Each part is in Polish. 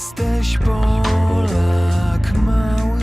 jesteś Polak mały?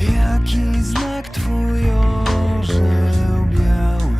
Jaki znak twój orzeł biały?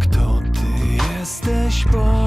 Kto ty jesteś Polak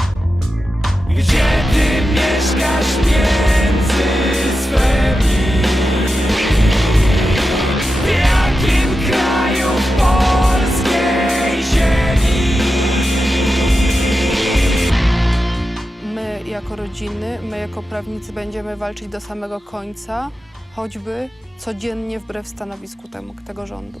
jako rodziny, my jako prawnicy będziemy walczyć do samego końca, choćby codziennie wbrew stanowisku temu, tego rządu.